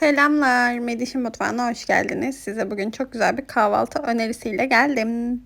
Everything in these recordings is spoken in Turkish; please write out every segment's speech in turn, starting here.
Selamlar, Medişin Mutfağı'na hoş geldiniz. Size bugün çok güzel bir kahvaltı önerisiyle geldim.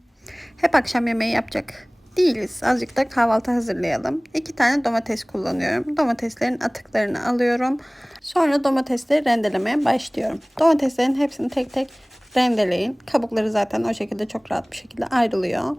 Hep akşam yemeği yapacak değiliz. Azıcık da kahvaltı hazırlayalım. İki tane domates kullanıyorum. Domateslerin atıklarını alıyorum. Sonra domatesleri rendelemeye başlıyorum. Domateslerin hepsini tek tek rendeleyin. Kabukları zaten o şekilde çok rahat bir şekilde ayrılıyor.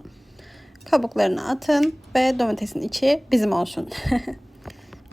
Kabuklarını atın ve domatesin içi bizim olsun.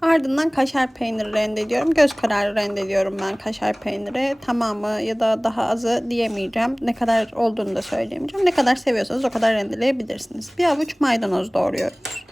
Ardından kaşar peyniri rendeliyorum. Göz kararı rendeliyorum ben kaşar peyniri. Tamamı ya da daha azı diyemeyeceğim. Ne kadar olduğunu da söyleyemeyeceğim. Ne kadar seviyorsanız o kadar rendeleyebilirsiniz. Bir avuç maydanoz doğruyoruz.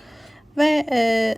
Ve e,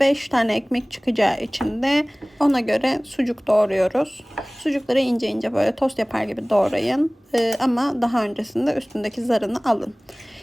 4-5 tane ekmek çıkacağı için de ona göre sucuk doğruyoruz. Sucukları ince ince böyle tost yapar gibi doğrayın. E, ama daha öncesinde üstündeki zarını alın.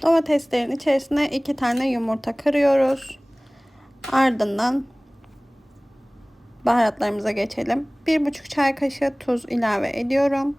Domateslerin içerisine 2 tane yumurta kırıyoruz. Ardından baharatlarımıza geçelim. 1,5 çay kaşığı tuz ilave ediyorum.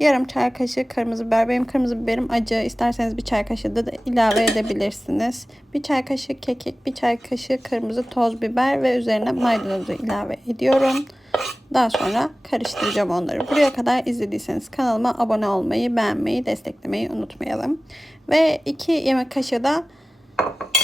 Yarım çay kaşığı kırmızı biber. Benim kırmızı biberim acı. İsterseniz bir çay kaşığı da ilave edebilirsiniz. Bir çay kaşığı kekik, bir çay kaşığı kırmızı toz biber ve üzerine maydanozu ilave ediyorum. Daha sonra karıştıracağım onları. Buraya kadar izlediyseniz kanalıma abone olmayı, beğenmeyi, desteklemeyi unutmayalım. Ve 2 yemek kaşığı da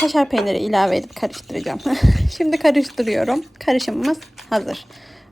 kaşar peyniri ilave edip karıştıracağım. Şimdi karıştırıyorum. Karışımımız hazır.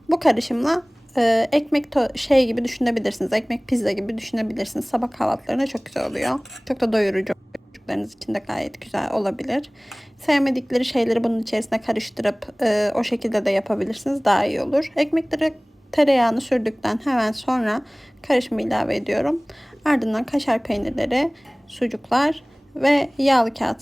Bu karışımla e, ekmek şey gibi düşünebilirsiniz. Ekmek pizza gibi düşünebilirsiniz. Sabah kahvaltılarında çok güzel oluyor. Çok da doyurucu. Çocuklarınız için de gayet güzel olabilir. Sevmedikleri şeyleri bunun içerisine karıştırıp e, o şekilde de yapabilirsiniz. Daha iyi olur. Ekmekleri tereyağını sürdükten hemen sonra karışımı ilave ediyorum. Ardından kaşar peynirleri, sucuklar ve yağlı kağıt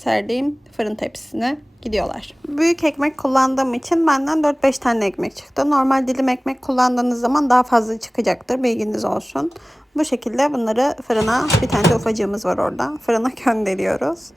serdiğim fırın tepsisine gidiyorlar. Büyük ekmek kullandığım için benden 4-5 tane ekmek çıktı. Normal dilim ekmek kullandığınız zaman daha fazla çıkacaktır. Bilginiz olsun. Bu şekilde bunları fırına bir tane de ufacığımız var orada. Fırına gönderiyoruz.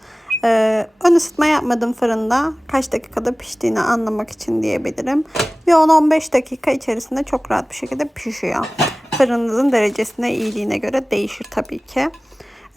Ee, ön ısıtma yapmadım fırında. Kaç dakikada piştiğini anlamak için diyebilirim. Bir 10-15 dakika içerisinde çok rahat bir şekilde pişiyor. Fırınınızın derecesine, iyiliğine göre değişir tabii ki.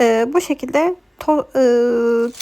Ee, bu şekilde to, e,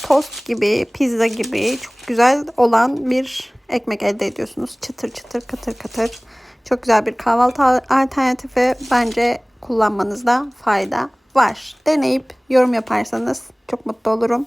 tost gibi, pizza gibi çok güzel olan bir ekmek elde ediyorsunuz. Çıtır çıtır, kıtır kıtır. Çok güzel bir kahvaltı alternatifi. Bence kullanmanızda fayda var. Deneyip yorum yaparsanız çok mutlu olurum.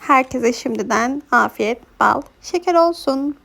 Herkese şimdiden afiyet, bal, şeker olsun.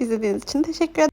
İzlediğiniz için teşekkür ederim.